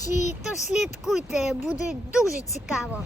подорожі, то слідкуйте, буде дуже цікаво.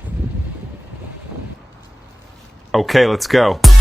Okay, let's go.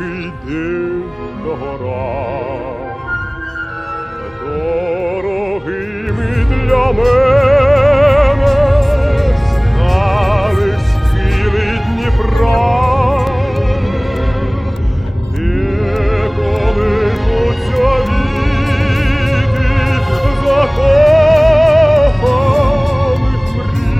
тихий дивна гора, дорогими для мене.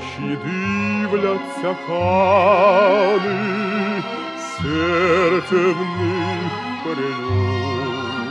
очі дивляться хани, серце в них перелюб.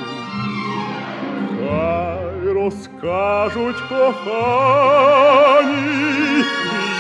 Хай розкажуть кохані,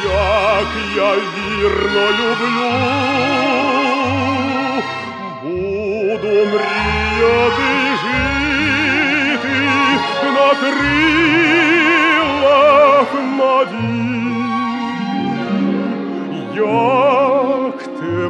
як я вірно люблю.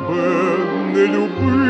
тебе не любив.